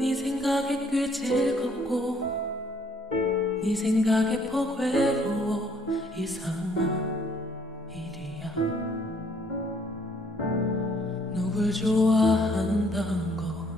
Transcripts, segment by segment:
네 생각에 꽤 즐겁고 네 생각에 더 외로워 이상한 일이야. 누굴 좋아한다는 건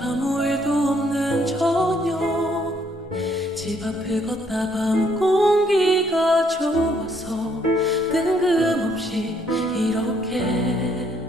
아무 일도 없는 저녁. 집 앞을 걷다 밤 공기가 좋아서 뜬금없이 이렇게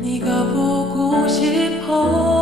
네가 보고 싶어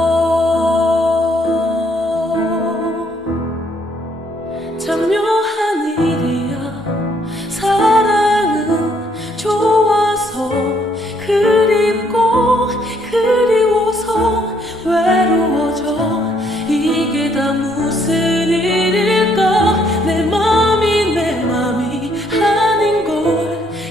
참묘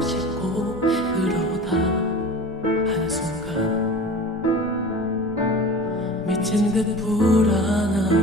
싶고 그러다 한순간 미친 듯 불안하고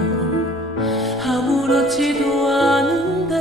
아무렇지도 않은데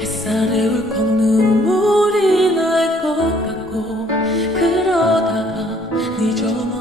햇살에 울컥 눈물이 날 것 같고 그러다가 네 전화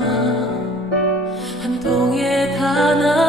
한 통에 다났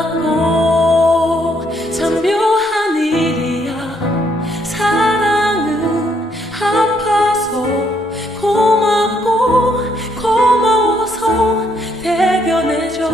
대견해져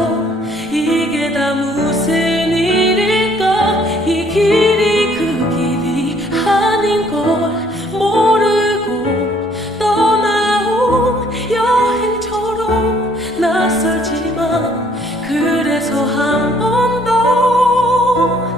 이게 다 무슨 일일까? 이 길이 그 길이 아닌 걸 모르고 떠나온 여행처럼 낯설지만 그래서 한 번 더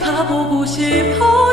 가보고 싶어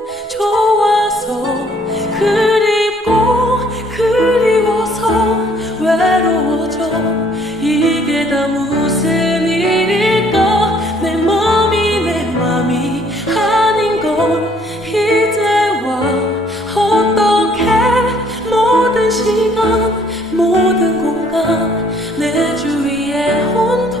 시간 모든 공간 내 주위에 온통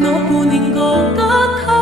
너뿐인 것 같아.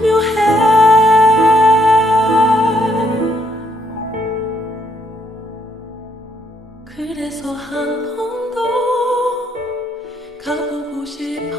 묘해. 그래서 한 번 더 가보고 싶어